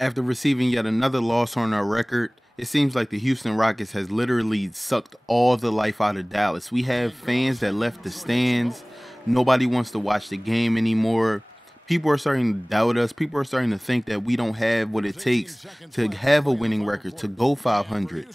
After receiving yet another loss on our record, it seems like the Houston Rockets has literally sucked all the life out of Dallas. We have fans that left the stands. Nobody wants to watch the game anymore. People are starting to doubt us. People are starting to think that we don't have what it takes to have a winning record, to go 500,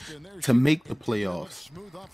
to make the playoffs.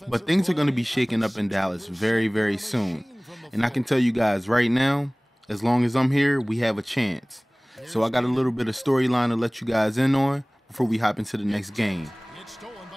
But things are going to be shaking up in Dallas very, very soon. And I can tell you guys right now, as long as I'm here, we have a chance. So I got a little bit of storyline to let you guys in on before we hop into the next game.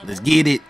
Let's get it.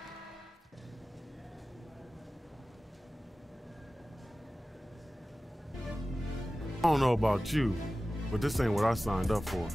I don't know about you, but this ain't what I signed up for.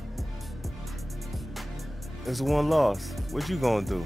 It's one loss. What you gonna do?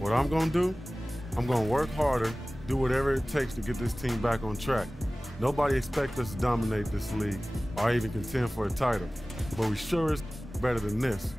What I'm gonna do? I'm gonna work harder, do whatever it takes to get this team back on track. Nobody expects us to dominate this league or even contend for a title, but we sure is better than this.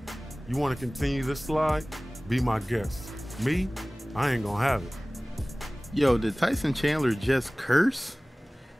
You want to continue this slide? Be my guest. Me? I ain't gonna have it. Yo, did Tyson Chandler just curse?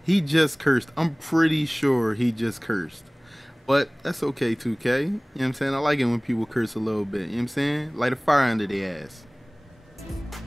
He just cursed. I'm pretty sure he just cursed. But that's okay, 2K. You know what I'm saying? I like it when people curse a little bit. You know what I'm saying? Light a fire under their ass.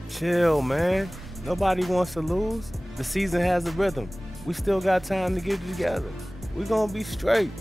Chill, man. Nobody wants to lose. The season has a rhythm. We still got time to get together. We gonna be straight.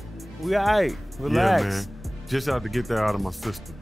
We alright. Relax. Yeah, man. Just have to get that out of my system.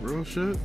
Real shit.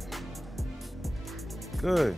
Good.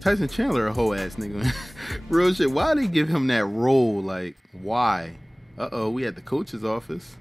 Tyson Chandler a whole ass nigga. Real shit. Why they give him that role? Like, why? Uh oh, we at the coach's office.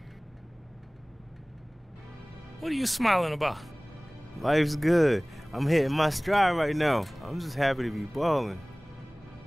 What are you smiling about? Life's good. I'm hitting my stride right now. I'm just happy to be balling.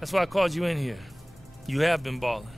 That's why I called you in here. You have been balling.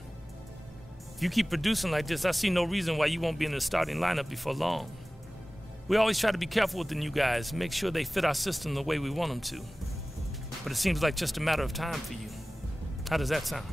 If you keep producing like this, I see no reason why you won't be in the starting lineup before long. We always try to be careful with the new guys, make sure they fit our system the way we want them to. But it seems like just a matter of time for you. How does that sound?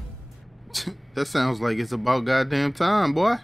that sounds like it's about goddamn time, boy.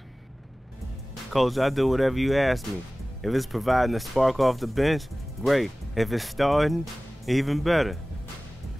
Coach, I do whatever you ask me. If it's providing a spark off the bench, great. If it's starting, even better.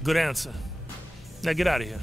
Good answer. Now get out of here.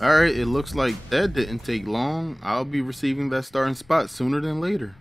Alright, it looks like that didn't take long. I'll be receiving that starting spot sooner than later.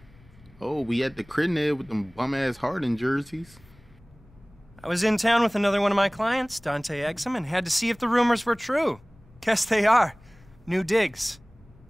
Oh, we at the Critned with them bum ass Harden jerseys. I was in town with another one of my clients, Dante Exum, and had to see if the rumors were true. Guess they are. New digs.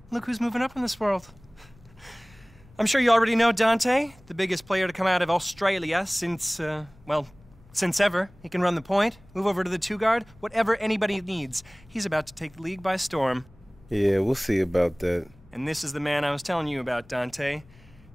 Look who's moving up in this world. I'm sure you already know Dante, the biggest player to come out of Australia since, uh, well, since ever. He can run the point, move over to the two guard, whatever anybody needs. He's about to take the league by storm. Yeah, we'll see about that. And this is the man I was telling you about, Dante.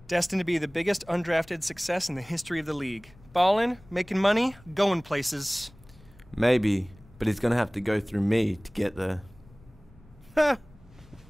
Destined to be the biggest undrafted success in the history of the league. Ballin', making money, going places. Maybe, but he's gonna have to go through me to get there. Ha!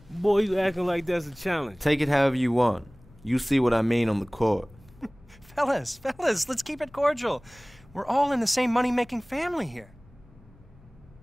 Boy, you acting like that's a challenge. Take it however you want. You see what I mean on the court. fellas, fellas, let's keep it cordial. We're all in the same money-making family here.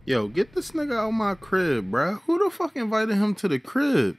Yo, get this nigga out my crib, bruh. Who the fuck invited him to the crib?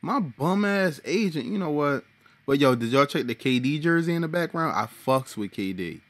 My bum ass agent. You know what? But yo, did y'all check the KD jersey in the background? I fucks with KD.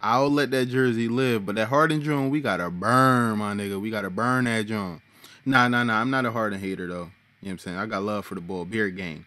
I'll let that jersey live, but that Harden joint, we gotta burn, my nigga. We gotta burn that joint. Nah, nah, nah. I'm not a Harden hater though. You know what I'm saying? I got love for the Bull Beer game.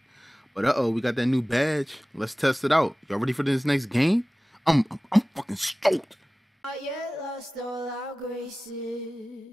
But uh oh, we got that new badge. Let's test it out. Y'all ready for this next game? I'm I'm, I'm fucking stoked. Not yet lost all our graces.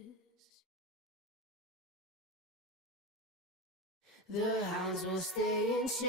The hounds will stay in chains.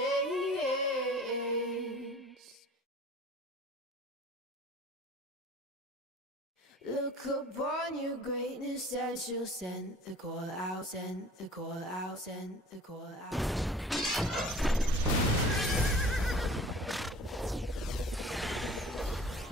Look upon your greatness and she'll send the call out, send the call out, send the call out.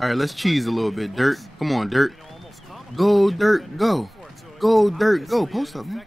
All right, let's cheese a little bit. Dirt, come on, Dirt. Go, Dirt, go. Go, Dirt, go. Post up, man.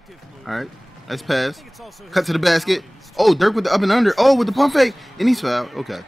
All right, let's pass. Cut to the basket. Oh, Dirk with the up and under. Oh, with the pump fake. And he's fouled. Okay.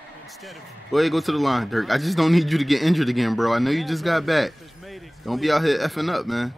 Go go to the line, Dirk. I just don't need you to get injured again, bro. I know you just got back. Don't be out here effing up, man.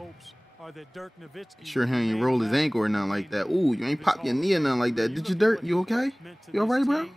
Sure he ain't roll his ankle or nothing like that. Ooh, you ain't pop your knee or nothing like that. Did you, Dirt? You okay? You all right, bro?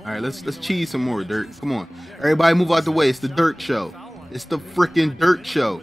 All right, let's let's cheese some more, Dirt. Come on, everybody, move out the way. It's the Dirt Show. It's the freaking Dirt Show.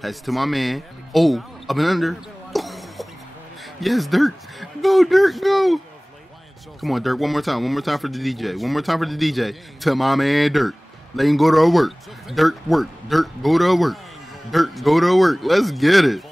Pass to my man. Oh, up and under. yes, Dirt. Go, Dirt, go. Come on, dirt. One more time. One more time for the DJ. One more time for the DJ. To my man dirt. Let him go to work. Dirt work. Dirt go to work. Dirt go to work. Let's get it.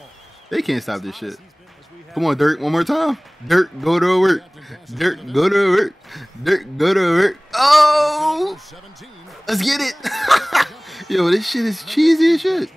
They can't stop this shit. Come on, Dirk. One more time. Dirk go to work. Dirk go to work. Dirk go to work. Oh, let's get it. Yo, this shit is cheesy as shit.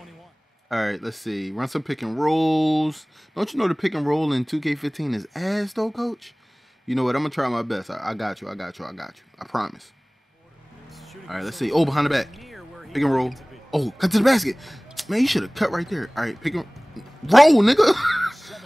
All right, let's see. Run some pick and rolls. Don't you know the pick and roll in 2K15 is ass though, coach? You know what? I'm gonna try my best. I, I got you. I got you. I got you. I promise. All right, let's see. Oh, behind the back. Pick and roll. Oh, cut to the basket. Man, you should have cut right there. All right, pick and roll, nigga.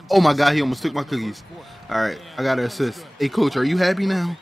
oh my God, he almost took my cookies. All right, I got to assist. Hey, coach, are you happy now?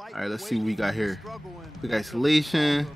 All right, let's see what we got here. Quick isolation.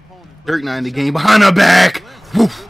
Dirk nine the game behind the back. Woof.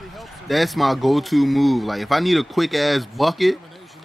That's my go-to move. Like if I need a quick ass bucket,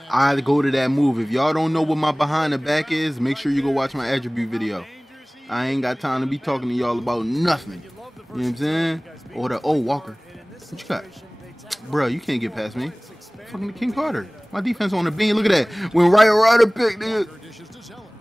I go to that move. If y'all don't know what my behind the back is, make sure you go watch my attribute video. I ain't got time to be talking to y'all about nothing. You know what I'm saying? Or the oh Walker. What you got? Bro, you can't get past me. Fucking the King Carter. My defense on the beam. Look at that. When Ryan Ryder pick, nigga.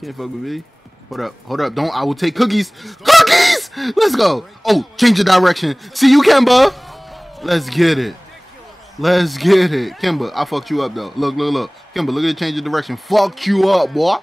Can't fuck with me. Hold up, hold up. Don't I will take cookies. Cookies! Let's go. Oh, change the direction. See you, Kemba. Let's get it. Let's get it. Kemba, I fucked you up though. Look, look, look. Kemba, look at the change of direction. Fucked you up, boy.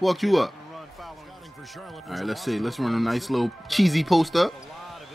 Fucked you up. All right, let's see. Let's run a nice little cheesy post up.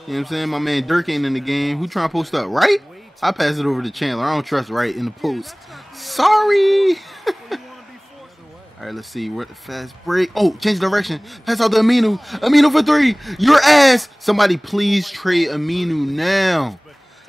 You know what I'm saying? My man Dirk ain't in the game. Who trying to post up? Right? I pass it over to Chandler. I don't trust right in the post. Sorry. All right, let's see. We're at the fast break. Oh, change direction. Pass out to Aminu. Aminu for three. Your ass. Somebody please trade Aminu now.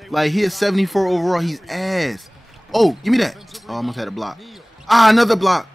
Like he is 74 overall. He's ass. Oh, give me that. Oh, I almost had a block. Ah, another block.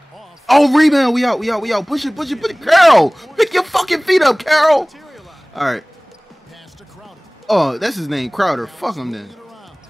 Oh, rebound. We out. We out. We out. Push it. Push it. Push it. Carol, pick your fucking feet up, Carol. All right. Oh, that's his name, Crowder. Fuck him then.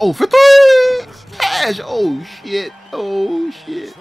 Oh, for three. Cash. Oh shit. Oh shit.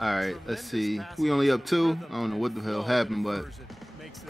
All right. Let's see. We only up two. I don't know what the hell happened, but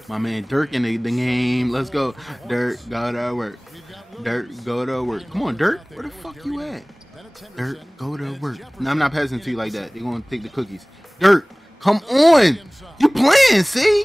my man Dirk in the, the game. Let's go. Dirk, go to work. Dirk, go to work. Come on, Dirk. Where the fuck you at? Dirk, go to work. No, I'm not passing to you like that. They're gonna take the cookies. Dirk, come on. You playing, see?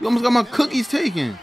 You almost got my cookies taken.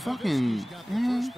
Fucking. Man.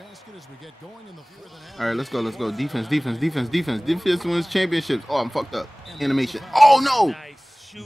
All right, let's go. Let's go. Defense, defense, defense, defense. Defense wins championships. Oh, I'm fucked up. Animation. Oh no.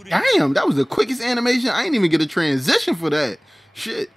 Damn, that was the quickest animation. I ain't even get a transition for that. Shit.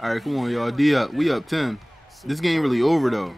All right, come on, y'all. D up. We up 10. This game really over though.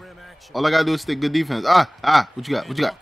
All I gotta do is stick good defense. Ah, ah, what you got? What you got?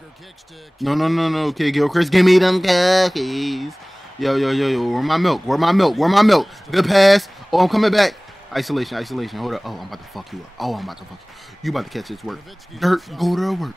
No, no, no, no. Okay, Gilchrist, give me them cookies. Yo, yo, yo, yo. Where my milk? Where my milk? Where my milk? Good pass. Oh, I'm coming back. Isolation, isolation. Hold up. Oh, I'm about to fuck you up. Oh, I'm about to fuck you. You about to catch this work. Dirt, go to work.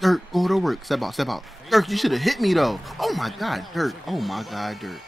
Dirt, go to work. Step out, step out. Dirt, you should have hit me though. Oh my God, Dirt. Oh my God, Dirt.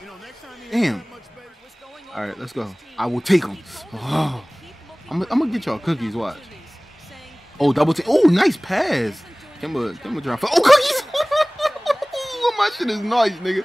Damn. All right, let's go. I will take them. Oh. I'm, I'm gonna get y'all cookies. Watch. Oh, double team. Oh, nice pass. Kemba, Kemba for. Oh, cookies. Oh, my shit is nice, nigga.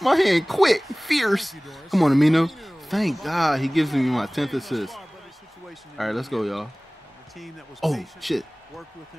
My hand quick, fierce. Come on, Aminu. Thank God he gives me my 10th assist. All right, let's go, y'all. Oh, shit.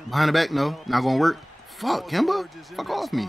Behind the back, no. Not gonna work. Fuck, Kemba. Fuck off me.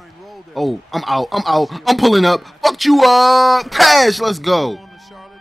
Oh, I'm out. I'm out. I'm pulling up. Fuck you up. Cash, Let's go.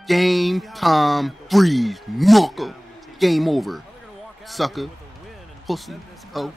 Game time. Freeze. Knuckle. Game over. Sucker. Pussy. Oh.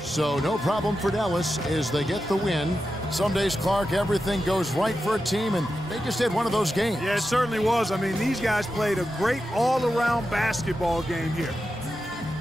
So no problem for Dallas as they get the win. Some days, Clark, everything goes right for a team, and they just had one of those games. Yeah, it certainly was. I mean, these guys played a great all-around basketball game here.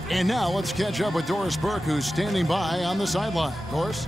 And now let's catch up with Doris Burke, who's standing by on the sideline. Doris?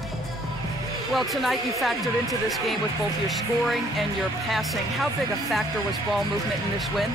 Well, tonight you factored into this game with both your scoring and your passing. How big a factor was ball movement in this win?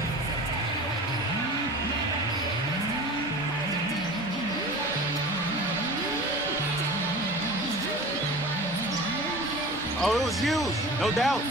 Oh, it was huge, no doubt.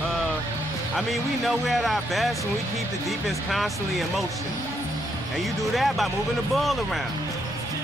Uh, I mean, we know we're at our best when we keep the defense constantly in motion. And you do that by moving the ball around.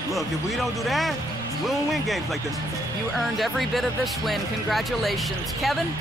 Look, if we don't do that, we won't win games like this one. You earned every bit of this win. Congratulations. Kevin?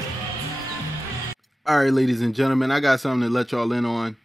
All right, ladies and gentlemen, I got something to let y'all in on.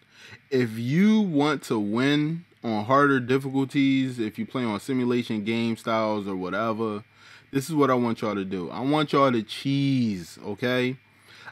If you want to win on harder difficulties, if you play on simulation game styles or whatever, this is what I want y'all to do. I want y'all to cheese, okay?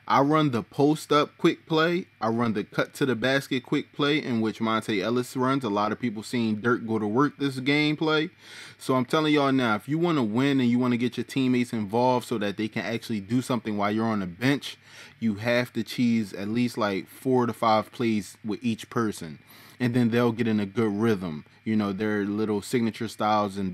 I run the post up quick play. I run the cut to the basket quick play in which Monta Ellis runs. A lot of people seen Dirk go to work this gameplay. So I'm telling y'all now, if you want to win and you want to get your teammates involved so that they can actually do something while you're on the bench, you have to cheese at least like four to five plays with each person and then they'll get in a good rhythm. You know, their little signature styles and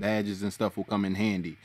badges and stuff will come in handy.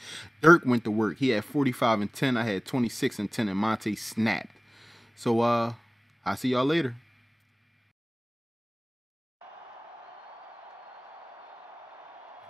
Dirk went to work. He had 45 and 10. I had 26 and 10, and Monta snapped. So, uh, I'll see y'all later.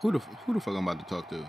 Who the who the fuck I'm about to talk to?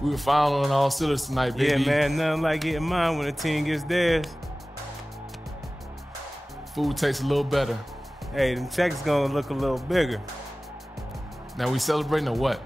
We were following all Steelers tonight, baby. Yeah, man, nothing like getting mine when the team gets theirs. Food tastes a little better. Hey, them checks gonna look a little bigger. Now we celebrating or what?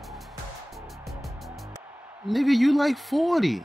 Nigga, you like 40.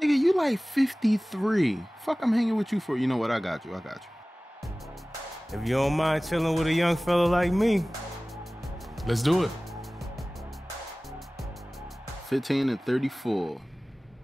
Nigga, you like 53. Fuck, I'm hanging with you for. You know what? I got you. I got you. If you don't mind chilling with a young fella like me, let's do it. 15 and 34.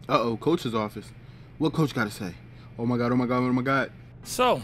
Uh oh, coach's office. What coach got to say? Oh my god, oh my god, oh my god. So,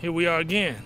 here we are again.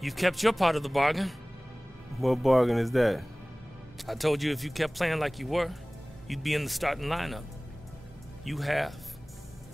You've kept your part of the bargain. What bargain is that? I told you if you kept playing like you were, you'd be in the starting lineup. You have,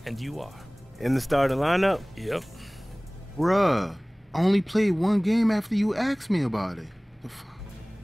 and you are. In the starting lineup? Yep. Bruh, I only played one game after you asked me about it.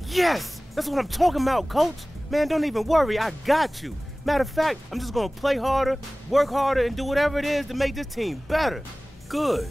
Yes! That's what I'm talking about, coach. Man, don't even worry. I got you. Matter of fact, I'm just going to play harder, work harder, and do whatever it is to make this team better. Good.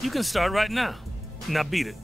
You can start right now. Now beat it.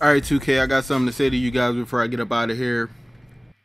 All right, 2K, I got something to say to you guys before I get up out of here.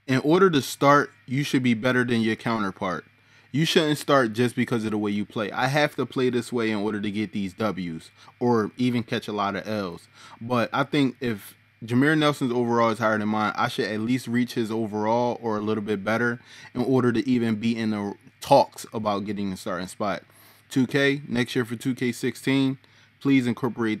In order to start, you should be better than your counterpart. You shouldn't start just because of the way you play. I have to play this way in order to get these W's or even catch a lot of L's. But I think if Jameer Nelson's overall is higher than mine. I should at least reach his overall or a little bit better in order to even be in the talks about getting a starting spot. 2K next year for 2K16. Please incorporate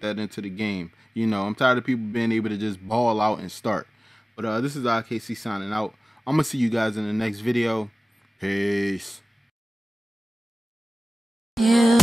that into the game. You know, I'm tired of people being able to just ball out and start. But uh, this is IKC signing out. I'm gonna see you guys in the next video. Peace. Yeah.